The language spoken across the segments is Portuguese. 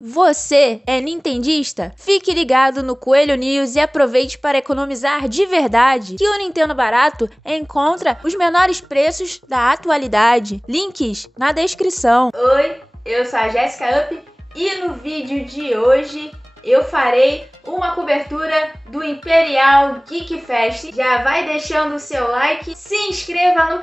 Você é nintendista? Fique ligado no Coelho News e aproveite para economizar de verdade. Que o Nintendo Barato encontra os menores preços da atualidade. Links na descrição. Oi, eu sou a Jéssica Up e no vídeo de hoje eu farei uma cobertura do Imperial Geek Fest. Já vai deixando o seu like, se inscreva no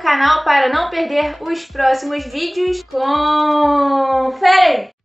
canal para não perder os próximos vídeos. Confere!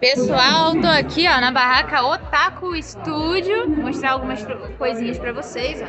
Pessoal, tô aqui ó, na barraca Otaku Studio, Vou mostrar algumas coisinhas pra vocês. Ó.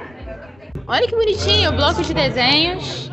Olha que bonitinho, bloco de desenhos.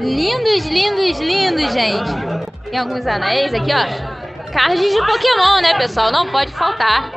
Lindos, lindos, lindos, gente. Tem alguns anéis aqui, ó. Cards de Pokémon, né, pessoal? Não pode faltar.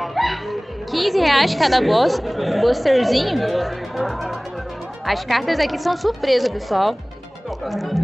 15 reais cada boss, boosterzinho. As cartas aqui são surpresa, pessoal.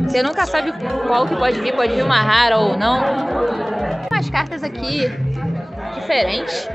Você nunca sabe qual que pode vir, pode vir uma rara ou não. Umas cartas aqui diferentes.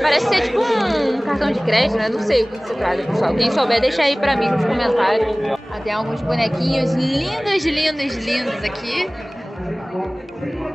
Parece ser tipo um cartão de crédito, né? Não sei o que se trata, pessoal. Quem souber, deixa aí pra mim nos comentários. Ah, tem alguns bonequinhos lindos, lindos, lindos aqui.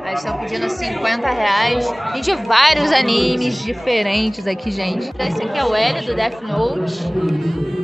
Eles estão pedindo 50 reais. Gente, vários animes diferentes aqui, gente. Esse aqui é o L do Death Note.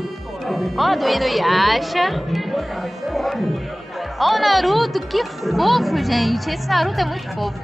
Ó, do Inuyasha. Ó, o Naruto, que fofo, gente. Esse Naruto é muito fofo.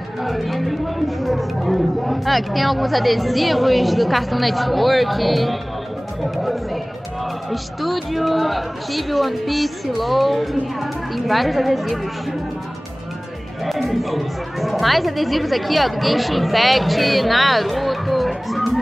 Ah, aqui tem alguns adesivos do Cartoon Network. Estúdio, Chibi One Piece, LOL. Tem vários adesivos. Mais adesivos aqui, ó, do Genshin Impact, Naruto.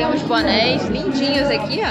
Tem uns bonés lindinhos aqui, ó.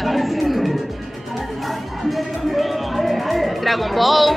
Dragon Ball.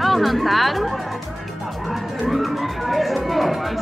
Ah, o Hantaro.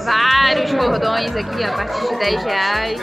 Vários cordões aqui, a partir de 10 reais.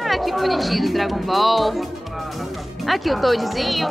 Ah, que bonitinho do Dragon Ball. Aqui o Toadzinho.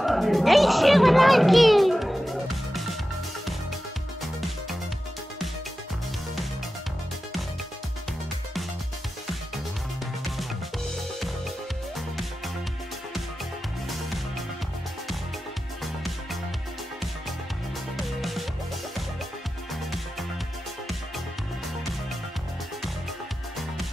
Enche o like!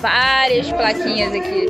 Várias plaquinhas aqui.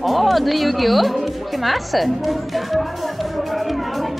Ó, oh, do Yu-Gi-Oh! Que massa!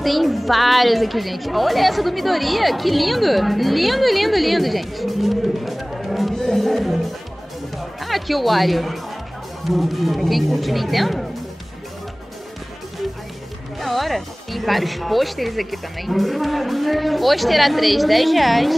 Tem várias aqui, gente. Olha essa do Midoriya, que lindo! Lindo, lindo, lindo, gente. Ah, aqui o Wario. Quem curte Nintendo? Da hora. Tem vários pôsteres aqui também. Pôster a 3, 10 reais.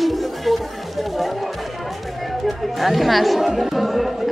Ah, que massa.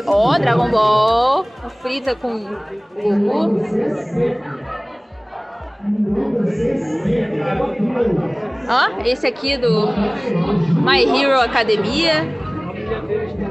Ó, oh, Dragon Ball. O Freeza com Goku. Ó, esse aqui do My Hero Academia.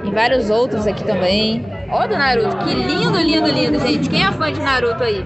E vários outros aqui também. Ó, do Naruto. Que lindo, lindo, lindo, gente. Quem é fã de Naruto aí?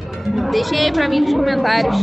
Deixem aí pra mim nos comentários.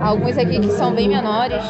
Alguns aqui que são bem menores.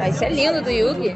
Ah, isso é lindo do Yugi.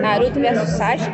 Naruto versus Sasuke.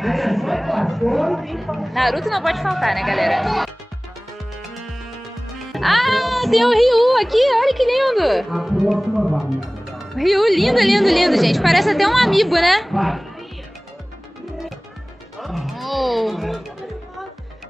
Naruto não pode faltar, né, galera? Ah, tem o Ryu aqui, olha que lindo! Ryu, lindo, lindo, lindo, gente. Parece até um amiibo, né?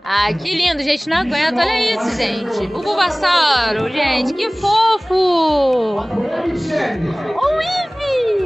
Ah, que lindo, gente. Não aguento. Olha isso, gente. O Bulbasauro, gente. Que fofo. O Eevee.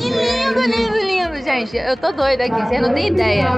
Que lindo, lindo, lindo, gente. Eu tô doida aqui. Vocês não têm ideia.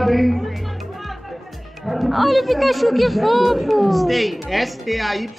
Olha o Pikachu, que fofo. Stay. S-T-A-Y.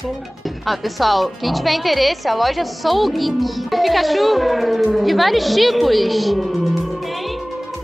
Ah, pessoal, quem tiver interesse, a loja Soul Geek. Pikachu de vários tipos.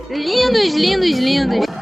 Lindos, lindos, lindos.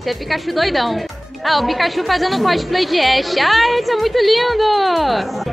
Você é Pikachu doidão. Ah, o Pikachu fazendo cosplay de Ash. Ah, esse é muito lindo!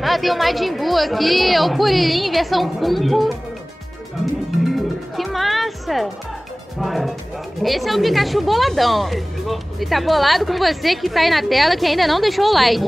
Ah, tem o Majin Buu aqui, o Kuririn versão Funko. Que massa! Esse é o Pikachu boladão. Ele tá bolado com você que tá aí na tela que ainda não deixou o like.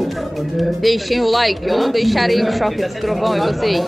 Deixem o like, eu não deixarei o choque desse trovão em vocês.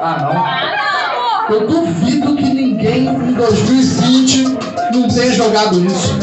Ah, não. Eu duvido que ninguém em 2020 não tenha jogado isso.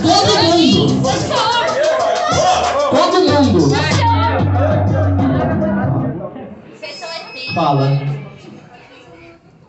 Todo mundo. Todo mundo. Fala.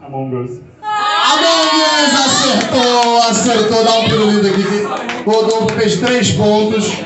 Among Us. Among Us acertou, acertou. Dá um pirulito aqui. O Rodolfo fez três pontos.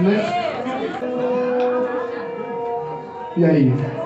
Né? E aí?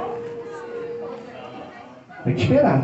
Tem que esperar.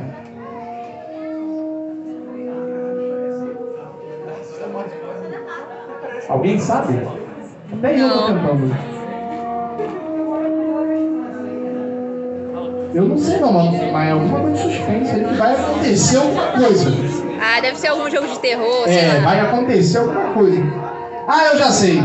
Alguém sabe? Nem eu tô Não. tentando. Eu não sei não, mano, mas é alguma coisa de suspense aí que vai acontecer alguma coisa. Ah, deve ser algum jogo de terror, sei É, lá. vai acontecer alguma coisa. Ah, eu já sei.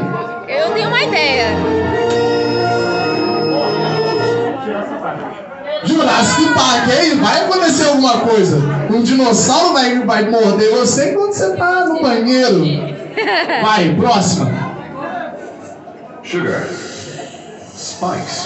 Eu tenho uma ideia. Jurassic Park, aí vai acontecer alguma coisa. Um dinossauro vai, vai morder você enquanto você tá no banheiro. Vai, próxima. Sugar. Spikes.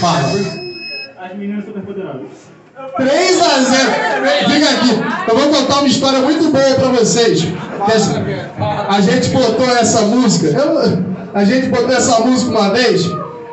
Fala. As meninas superpoderosas. 3 a 0. Fica aqui. Eu vou contar uma história muito boa pra vocês. A gente botou essa música. eu- a gente botou essa música uma vez.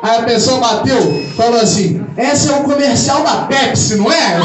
Aí a pessoa bateu, falou assim: Essa é o comercial da Pepsi, não é?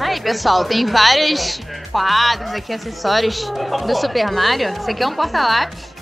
Aí, pessoal, tem vários quadros aqui, acessórios do Super Mario. Esse aqui é um porta-lápis.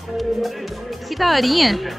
Que daorinha.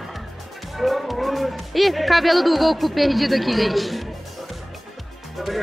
Ih, cabelo do Goku perdido aqui, gente.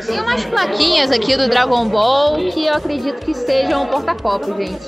Tem umas plaquinhas aqui do Dragon Ball que eu acredito que sejam porta-copos, gente.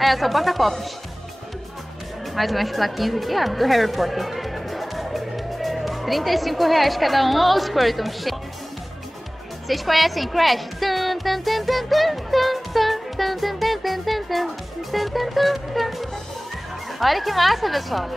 É, são porta-copos mais umas plaquinhas aqui, ó, do Harry Potter. 35 reais cada um, ó, os Squirtle. Vocês conhecem Crash? Olha que massa, pessoal.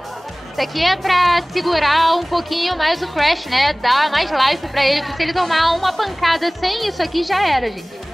Isso aqui é pra segurar um pouquinho mais o Crash, né? Dar mais life pra ele, porque se ele tomar uma pancada sem isso aqui, já era, gente.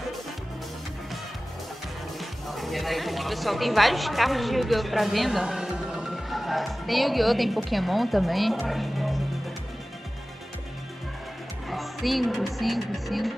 Aqui, pessoal, tem vários carros de Yu-Gi-Oh! pra venda. Tem Yu-Gi-Oh! Tem Pokémon também. 5, 5, 5.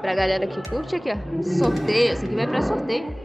Pra galera que curte aqui, ó. Sorteio. Esse aqui vai pra sorteio.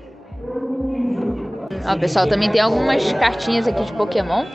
Ó, pessoal, também tem algumas cartinhas aqui de Pokémon.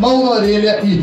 Mão na orelha e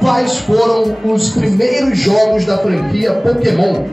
quais foram os primeiros jogos da franquia Pokémon?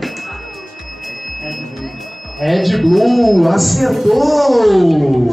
Red Blue, acertou!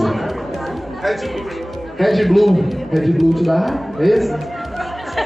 Red Blue, Red Blue te dá? Esse?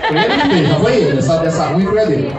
Foi ele que fez, não foi ele, essa, essa ruim foi a dele.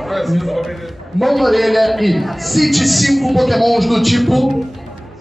Mão na orelha e cite cinco Pokémons do tipo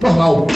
normal.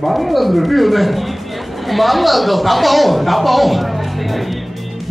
Malandro, viu, né? Malandro, tá bom, tá bom.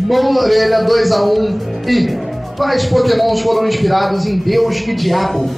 Mão na orelha, 2x1. E quais pokémons foram inspirados em Deus e Diabo?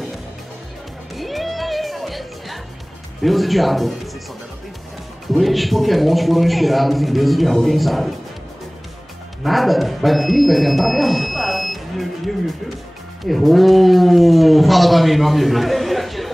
Deus e Diabo. Dois pokémons foram inspirados em Deus e Diabo, quem sabe? Nada? Vai, ih, vai tentar mesmo? Errou! Fala pra mim, meu amigo.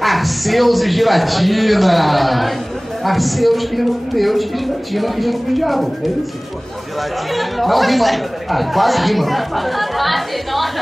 Arceus e Giratina. Arceus que com Deus e Giratina que com o diabo. É isso? Não rima. Ah, quase rima.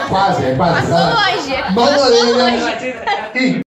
Quase, é quase. Passou longe. Mão na Passou orelha. longe. E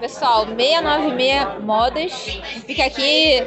Pessoal, 696 Modas. Fica aqui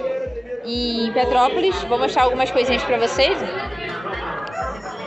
em Petrópolis. Vou mostrar algumas coisinhas pra vocês.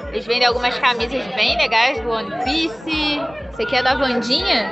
Eles vendem algumas camisas bem legais do One Piece. Esse aqui é da Vandinha.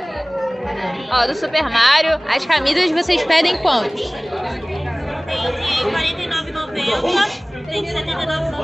Ó, do Super Mario. As camisas vocês pedem quantos? Tem de 49,90, tem de 79,90.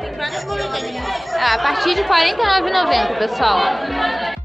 Tem várias coleções. Ah, a partir de R$ 49,90, pessoal.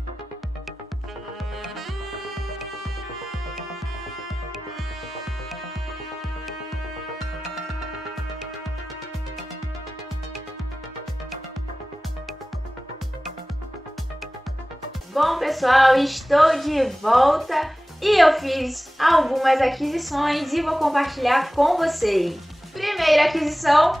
Bom, pessoal, estou de volta e eu fiz algumas aquisições e vou compartilhar com vocês. Primeira aquisição,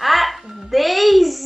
a Daisy.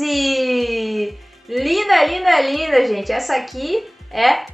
Linda, linda, linda, gente. Essa aqui é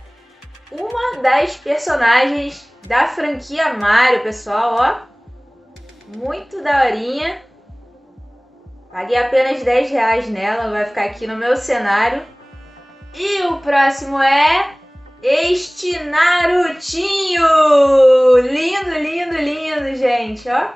uma das personagens da franquia Mario, pessoal, ó. Muito daorinha. Paguei apenas 10 reais nela, vai ficar aqui no meu cenário. E o próximo é este Narutinho! Lindo, lindo, lindo, gente, ó.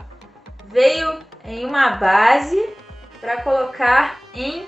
Veio em uma base para colocar em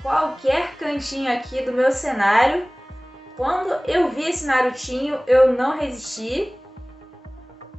qualquer cantinho aqui do meu cenário. Quando eu vi esse Narutinho, eu não resisti.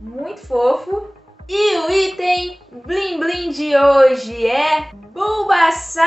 Muito fofo. E o item blim blim de hoje é Bulbasauro!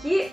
Que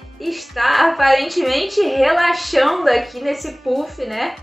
está aparentemente relaxando aqui nesse puff, né?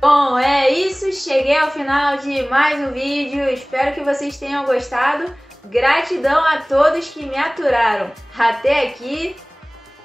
Bom, é isso. Cheguei ao final de mais um vídeo. Espero que vocês tenham gostado. Gratidão a todos que me aturaram até aqui.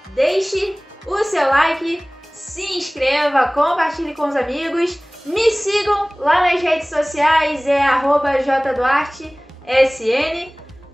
Deixe o seu like, se inscreva, compartilhe com os amigos. Me sigam lá nas redes sociais, é arroba jduartesn,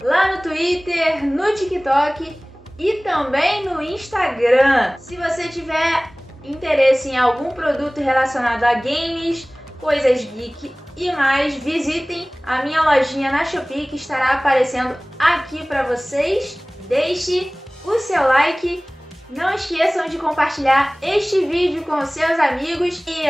lá no Twitter, no TikTok e também no Instagram. Se você tiver interesse em algum produto relacionado a games, coisas geek e mais, visitem a minha lojinha na Shopee que estará aparecendo aqui para vocês. Deixe o seu like, não esqueçam de compartilhar este vídeo com seus amigos e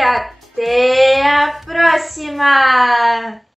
até a próxima!